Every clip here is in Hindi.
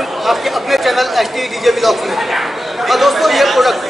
S T D J blocks में। और दोस्तों, ये प्रोडक्ट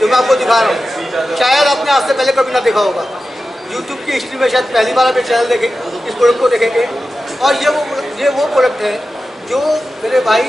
जो मैं आपको दिखा रहा हूँ, शायद आपने आज से पहले कभी ना देखा होगा। यूट्यूब की हिस्ट्री में शायद पहली बार आप चैनल देखें, इस प्रोडक्ट को देखेंगे। और ये वो ये वो प्रोडक्ट है जो मेरे भाई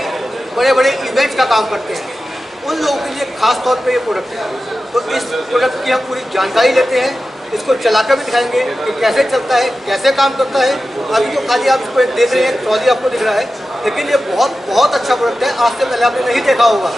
बड़े बड़े इवेंट्स का काम करते हैं। उन लोगों के लिए खास तौर पे ये प्रोडक्ट है। तो इस प्रोडक्ट की हम पूरी जानकारी लेते हैं, इसको चलाकर भी दिखाएँगे कि कैसे चलता है, कैसे काम करता है। अभी तो खाली आप इसको देख रहे हैं ट्रॉली आपको दिख रहा है। लेकिन ये बहुत बहुत अच्छा प्रोडक्ट है। आज से पहले आपने नहीं देखा होगा।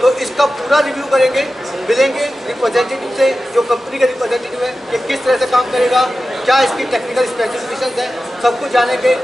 तो इसका पूरा रिव्यू करेंगे, मिलेंगे रिप्रेजेंटेटिव से, जो कंपनी का रिप्रेजेंटेटिव है ये किस तरह से काम करेगा, क्या इसकी टेक्निकल स्पेसिफिकेशन है, सब कुछ जानेंगे।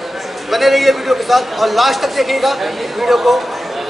बने रहिए वीडियो के साथ और लास्ट तक देखिएगा। वीडियो को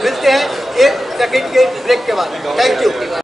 मिलते हैं एक सेकंड के ब्रेक के बाद। थैंक यू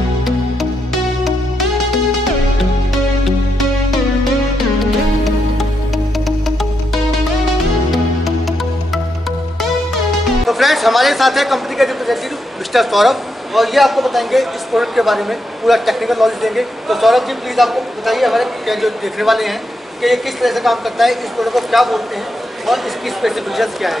हमारे साथ है कंपनी के रिप्रेजेंटेटिव मिस्टर सौरभ, और ये आपको बताएँगे इस प्रोडक्ट के बारे में, पूरा टेक्निकल नॉलेज देंगे। तो सौरभ जी प्लीज़ आपको बताइए हमारे जो देखने वाले हैं, कि ये किस तरह से काम करता है, इस प्रोडक्ट को क्या बोलते हैं, और इसकी स्पेसिफिकेशन क्या है?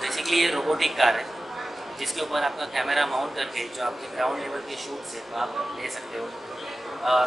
बेसिकली ये रोबोटिक कार है, जिसके ऊपर आपका कैमरा माउंट करके जो आपके ग्राउंड लेवल के शूट से आप ले सकते हो।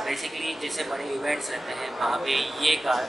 बेसिकली जैसे बड़े इवेंट्स रहते हैं, वहाँ पे ये कार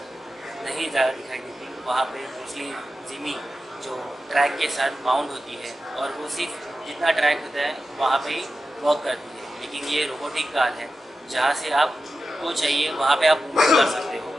नहीं ज़्यादा दिखाई देती, वहाँ पे मोस्टली जिमी जो ट्रैक के साथ माउंट होती है और वो सिर्फ़ जितना ट्रैक होता है, वहाँ पे ही वॉक करती है। लेकिन ये रोबोटिक कार है, जहाँ से आप को चाहिए, वहाँ पे आप मूव कर सकते हो।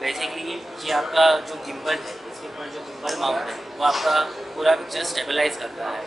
बेसिकली ये आपका जो गिम्बल है, इसके ऊपर जो गिम्बल माउंट है, वो आपका पूरा पिक्चर स्टेबलाइज करता है।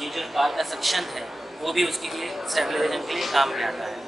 ये जो कार का सेक्शन है, वो भी उसके लिए स्टेबलाइजेशन के लिए काम में आता है।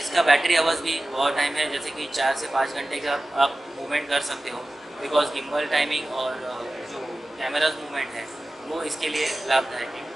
इसका बैटरी आवर्स भी बहुत टाइम है, जैसे कि चार से पाँच घंटे का आप मूवमेंट कर सकते हो। बिकॉज़ गिम्बल टाइमिंग और जो कैमराज मूवमेंट है, वो इसके लिए लाभदायक है।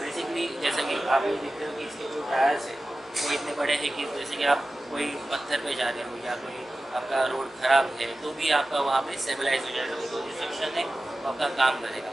बेसिकली जैसा कि आप ये देखते हो कि इसके जो टायर्स हैं, वो इतने बड़े हैं कि जैसे कि आप कोई पत्थर पे जा रहे हो या कोई आपका रोड ख़राब है तो भी आपका वहाँ पे स्टेबलाइज हो जाएगा तो जो सेक्शन है, वो आपका काम करेगा।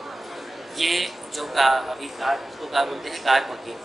ये जो का अभी कार उसको कार बोलते हैं कार पक्की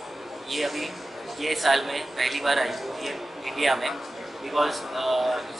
ये अभी, ये साल में पहली बार आई हुई है इंडिया में बिकॉज़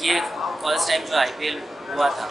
ये फ़र्स्ट टाइम जो आईपीएल हुआ था।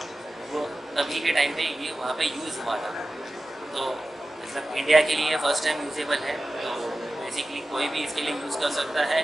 वो तभी के टाइम पे ये वहाँ पे यूज़ हुआ था। तो मतलब इंडिया के लिए फ़र्स्ट टाइम यूजेबल है। तो बेसिकली कोई भी इसके लिए यूज़ कर सकता है।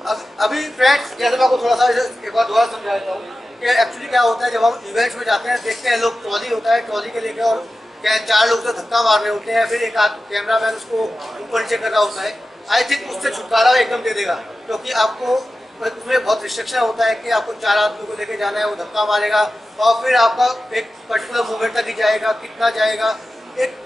अब, अभी फ्रेंड्स जैसे मैं आपको थोड़ा सा एक बार दोबारा समझा देता हूँ कि एक्चुअली क्या होता है, जब हम इवेंट्स में जाते हैं, देखते हैं लोग ट्रॉली होता है ट्रॉली के लेके और क्या चार लोग तो धक्का मार रहे होते हैं, फिर एक आध कैमरा मैन उसको ऊपर नीचे कर रहा होता है। आई थिंक उससे छुटकारा एकदम दे देगा, क्योंकि आपको उसमें बहुत रिस्ट्रिक्शन होता है कि आपको चार आदमी को लेके जाना है, वो धक्का मारेगा और फिर आपका एक पर्टिकुलर मूवमेंट तक ही जाएगा, कितना जाएगा। एक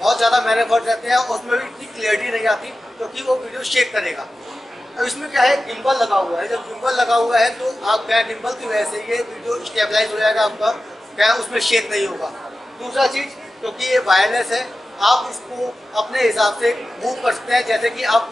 बहुत ज़्यादा मैनेफर्ट रहते हैं और उसमें भी इतनी क्लियरिटी नहीं आती, क्योंकि तो वो वीडियो शेक करेगा। अब इसमें क्या है गिम्बल लगा हुआ है। जब गिम्बल लगा हुआ है तो आप क्या गिम्बल की वजह से ये वीडियो स्टेबलाइज हो जाएगा आपका क्या उसमें शेक नहीं होगा। दूसरा चीज़, क्योंकि ये वायरलेस है, आप इसको अपने हिसाब से मूव कर सकते हैं, जैसे कि आप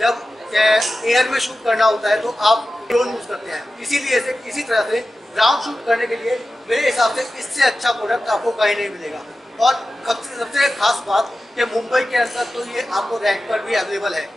जब एयर में शूट करना होता है तो आप ड्रोन यूज़ करते हैं। इसीलिए से इसी तरह से ग्राउंड शूट करने के लिए मेरे हिसाब से इससे अच्छा प्रोडक्ट आपको कहीं नहीं मिलेगा। और सबसे सबसे खास बात कि मुंबई के अंदर तो ये आपको रैंक पर भी अवेलेबल है।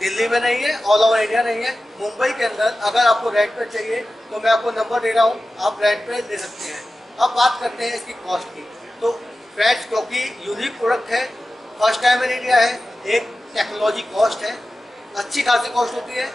दिल्ली में नहीं है ऑल ओवर इंडिया नहीं है। मुंबई के अंदर अगर आपको रैंक पर चाहिए तो मैं आपको नंबर दे रहा हूँ, आप रैंक पर ले सकते हैं। अब बात करते हैं इसकी कॉस्ट की। तो फ्रेंड्स, क्योंकि यूनिक प्रोडक्ट है फ़र्स्ट टाइम इन इंडिया है, एक टेक्नोलॉजी कॉस्ट है। अच्छी खासी कॉस्ट होती है।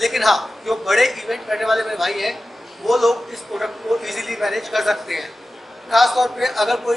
लेकिन हाँ जो बड़े इवेंट करने वाले मेरे भाई हैं वो लोग इस प्रोडक्ट को इजीली मैनेज कर सकते हैं। खास तौर पे अगर कोई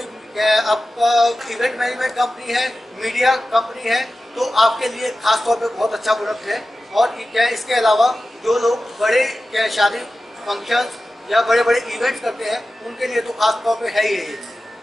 आपका इवेंट मैनेजमेंट कंपनी है मीडिया कंपनी है तो आपके लिए खास तौर पे बहुत अच्छा प्रोडक्ट है। और क्या इसके अलावा जो लोग बड़े क्या शादी फ़ंक्शंस या बड़े बड़े इवेंट्स करते हैं उनके लिए तो खास तौर पे है ही है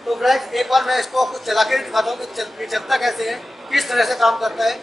तो फ्रेंड्स एक बार मैं इसको आपको चला के दिखाता हूँ कि चल, चलता कैसे है किस तरह से काम करता है।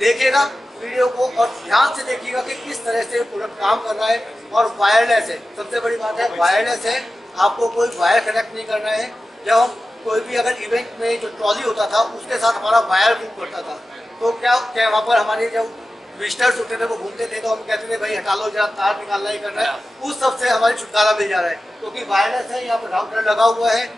देखिएगा वीडियो को और ध्यान से देखिएगा कि किस तरह से प्रोडक्ट काम कर रहा है और वायरलेस है। सबसे बड़ी बात है वायरलेस है। आपको कोई वायर कनेक्ट नहीं करना है। जब हम कोई भी अगर इवेंट में जो ट्रॉली होता था, उसके साथ हमारा वायर मूव करता था तो क्या क्या वहाँ पर हमारे जब विजिटर्स होते थे, वो घूमते थे तो हम कहते थे, भाई, हटा लो, जरा तार निकालना ही करना है। उस सबसे हमारी छुटकारा मिल जा रहा है। क्योंकि तो वायरलेस है, यहाँ पर राउटर लगा हुआ है।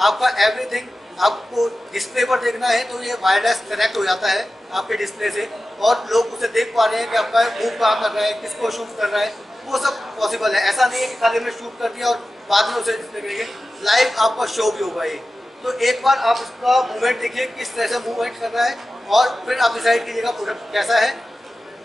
आपका एवरीथिंग आपको डिस्प्ले पर देखना है तो ये वायरलेस कनेक्ट हो जाता है। आपके डिस्प्ले से और लोग उसे देख पा रहे हैं कि आपका मूव कहाँ कर रहा है, किसको शूट कर रहा है, वो सब पॉसिबल है। ऐसा नहीं है कि खाली हमने शूट कर दिया और बाद में उसे डिस्प्ले करेंगे लाइव आपका शो भी होगा ये। तो एक बार आप इसका मूवमेंट देखिए, किस तरह से मूवमेंट कर रहा है और फिर आप डिसाइड कीजिएगा प्रोडक्ट कैसा है।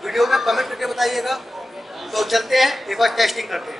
वीडियो में कमेंट करके बताइएगा। तो चलते हैं, एक बार टेस्टिंग करते हैं।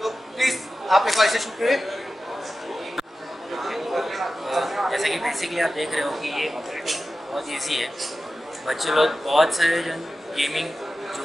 तो प्लीज़ आप एक बार इसे शूट करिए। जैसे कि बेसिकली आप देख रहे हो कि ये बहुत ईजी है। बच्चे लोग बहुत सारे जन गेमिंग जो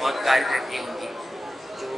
बहुत कार्य रहती है उनकी, जो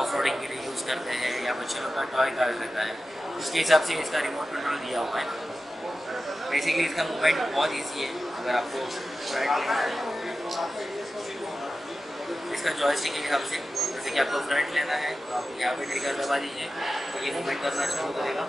ऑफ़ रोडिंग के लिए यूज़ करते हैं या बच्चे लोग का टॉय कार रहता है, उसके हिसाब से इसका रिमोट कंट्रोल दिया हुआ है। बेसिकली इसका मूवमेंट बहुत ईजी है, अगर आपको फ्रंट इसका जॉयस्टिक के हिसाब से, जैसे कि आपको फ्रंट लेना है तो आप यहाँ पे ट्रिगर दबा दीजिए तो ये मूवमेंट करना शुरू करेगा।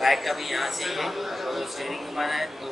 बैक का भी यहाँ से ही है और स्टेयरिंग घुमाना है तो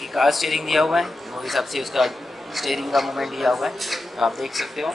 कि कार स्टेयरिंग दिया हुआ है। वो हिसाब से उसका स्टेयरिंग का मूवमेंट दिया हुआ है। तो आप देख सकते हो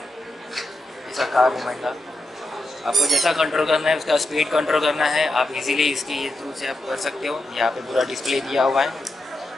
इसका कार मूवमेंट का आपको जैसा कंट्रोल करना है, उसका स्पीड कंट्रोल करना है। आप इजीली इसके थ्रू से आप कर सकते हो। यहाँ पे पूरा डिस्प्ले दिया हुआ है।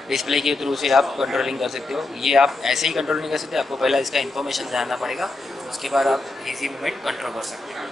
डिस्प्ले के थ्रू से आप कंट्रोलिंग कर सकते हो। ये आप ऐसे ही कंट्रोल नहीं कर सकते। आपको पहला इसका इन्फॉर्मेशन जानना पड़ेगा। उसके बाद आप इजी मूवमेंट कंट्रोल कर सकते हो।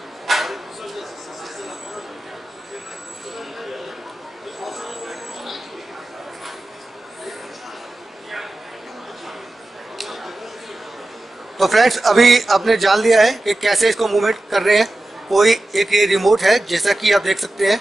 तो फ्रेंड्स, अभी आपने जान लिया है कि कैसे इसको मूवमेंट कर रहे हैं। कोई एक ये रिमोट है, जैसा कि आप देख सकते हैं।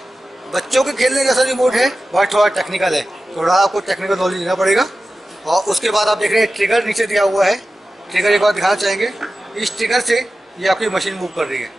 बच्चों के खेलने जैसा रिमोट है बट थोड़ा टेक्निकल है। थोड़ा आपको टेक्निकल नॉलेज देना पड़ेगा। और उसके बाद आप देख रहे हैं ट्रिगर नीचे दिया हुआ है। ट्रिगर एक बार दिखाना चाहेंगे। इस ट्रिगर से ये आपकी मशीन मूव कर रही है।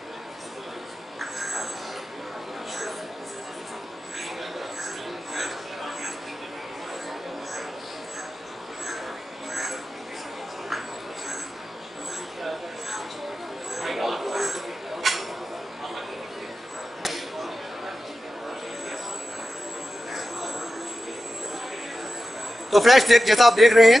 तो फ्रेंड्स देख, जैसा आप देख रहे हैं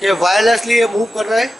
कि वायरलेसली ये मूव कर रहा है।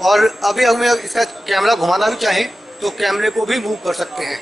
और अभी हमें इसका कैमरा घुमाना भी चाहें तो कैमरे को भी मूव कर सकते हैं।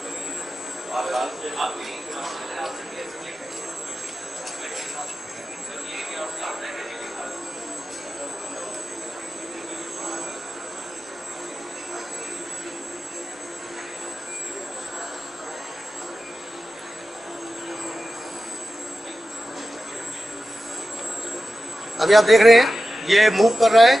अभी आप देख रहे हैं, ये मूव कर रहा है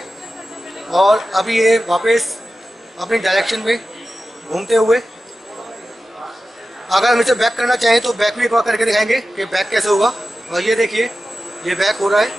और अभी ये वापस अपनी डायरेक्शन में घूमते हुए। अगर हम इसे बैक करना चाहें तो बैक भी एक बार करके दिखाएँगे कि बैक कैसे होगा। और ये देखिए, ये बैक हो रहा है।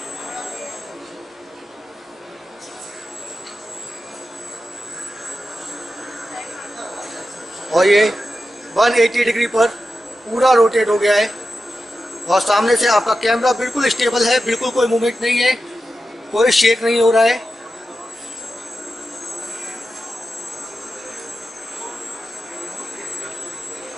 और ये 180 डिग्री पर पूरा रोटेट हो गया है। और सामने से आपका कैमरा बिल्कुल स्टेबल है, बिल्कुल कोई मूवमेंट नहीं है, कोई शेक नहीं हो रहा है।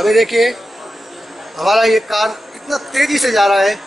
अभी देखिए, हमारा ये कार कितना तेज़ी से जा रहा है।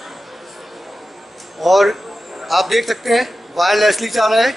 और आप देख सकते हैं वायरलेसली जा रहा है।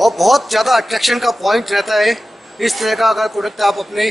और बहुत ज़्यादा अट्रैक्शन का पॉइंट रहता है। इस तरह का अगर प्रोडक्ट आप अपने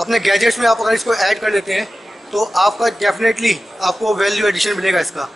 अपने गैजेट्स में आप अगर इसको ऐड कर लेते हैं तो आपका डेफिनेटली आपको वैल्यू एडिशन मिलेगा इसका।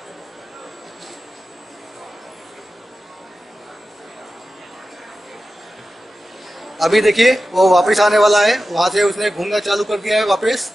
अभी देखिए, वो वापस आने वाला है। वहाँ से उसने घूमना चालू कर दिया है वापस।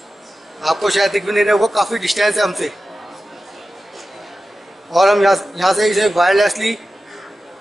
आपको शायद दिख भी नहीं रहा होगा, काफ़ी डिस्टेंस है हमसे। और हम यहाँ यहाँ से इसे वायरलेसली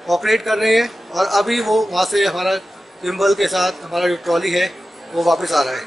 ऑपरेट कर रहे हैं। और अभी वो वहाँ से हमारा सिम्बल के साथ हमारा जो ट्रॉली है, वो वापस आ रहा है।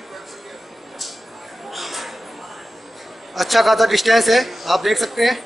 अच्छा खासा डिस्टेंस है, आप देख सकते हैं।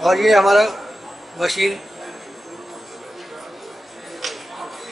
और ये हमारा मशीन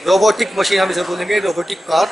रोबोटिक मशीन हम इसे बोलेंगे, रोबोटिक कार।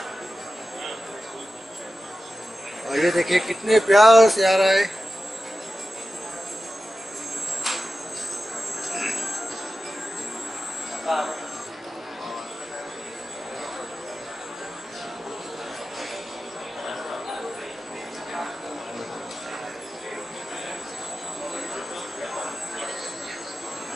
और ये देखिए कितने प्यार से आ रहा है।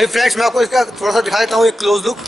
अभी फ्रेंड्स मैं आपको इसका थोड़ा सा दिखा देता हूँ, एक क्लोज लुक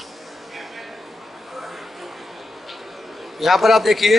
यहाँ पर आप देखिए,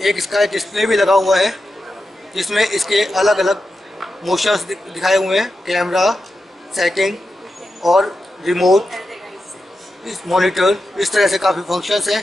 एक इसका डिस्प्ले भी लगा हुआ है, जिसमें इसके अलग अलग मोशंस दिखाए हुए हैं कैमरा सेटिंग और रिमोट इस मॉनिटर इस तरह से काफ़ी फ़ंक्शंस हैं।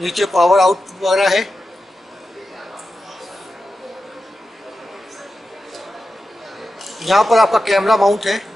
नीचे पावर आउट वगैरह है। यहाँ पर आपका कैमरा माउंट है।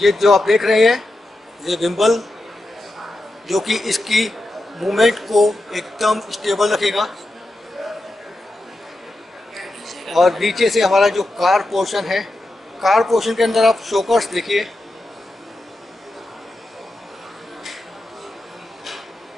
ये जो आप देख रहे हैं, ये विम्बल, जो कि इसकी मूवमेंट को एकदम स्टेबल रखेगा। और नीचे से हमारा जो कार पोर्शन है, कार पोर्शन के अंदर आप शोकर्स देखिए।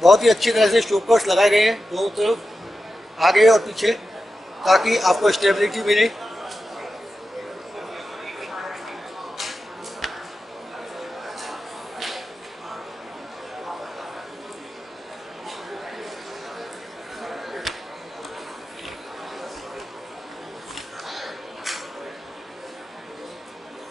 बहुत ही अच्छी तरह से शोकर्स लगाए गए हैं, दोनों तरफ़, आगे और पीछे, ताकि आपको स्टेबिलिटी मिले।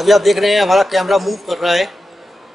अभी आप देख रहे हैं, हमारा कैमरा मूव कर रहा है।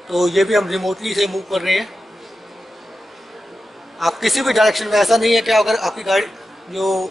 तो ये भी हम रिमोटली से मूव कर रहे हैं। आप किसी भी डायरेक्शन में, ऐसा नहीं है कि अगर आपकी गाड़ी, जो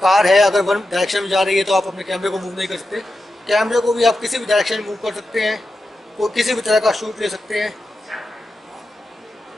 कार है, अगर वन डायरेक्शन में जा रही है तो आप अपने कैमरे को मूव नहीं कर सकते। कैमरे को भी आप किसी भी डायरेक्शन में मूव कर सकते हैं। कोई किसी भी तरह का शूट ले सकते हैं।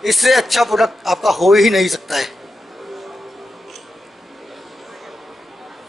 इससे अच्छा प्रोडक्ट आपका हो ही नहीं सकता है।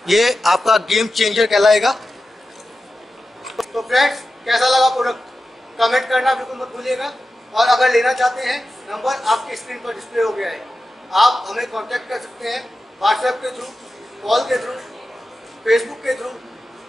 ये आपका गेम चेंजर कहलाएगा। तो फ्रेंड्स कैसा लगा प्रोडक्ट कमेंट करना बिल्कुल मत भूलिएगा। और अगर लेना चाहते हैं नंबर आपकी स्क्रीन पर डिस्प्ले हो गया है। आप हमें कांटेक्ट कर सकते हैं व्हाट्सएप के थ्रू कॉल के थ्रू फेसबुक के थ्रू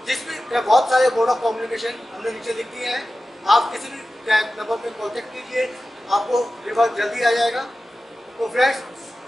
जिस भी बहुत सारे बोर्ड ऑफ़ कम्युनिकेशन हमने नीचे लिख दिए हैं। आप किसी भी नंबर पर कॉन्टेक्ट कीजिए, आपको रिवर्स जल्दी आ जाएगा। तो फ्रेंड्स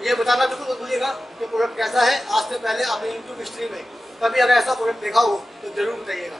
ये बताना बिल्कुल मत भूलिएगा कि प्रोडक्ट कैसा है। आज से पहले आपने यूट्यूब हिस्ट्री में कभी अगर ऐसा प्रोडक्ट देखा हो तो ज़रूर बताइएगा।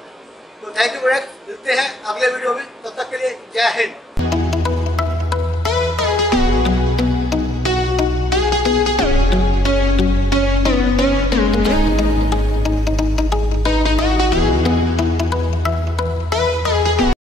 तो थैंक यू मिलते हैं अगले वीडियो में। तब तक के लिए जय हिंद।